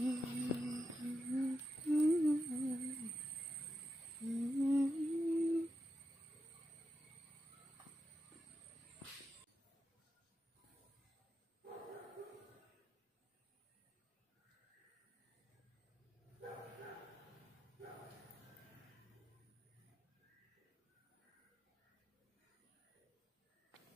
嗯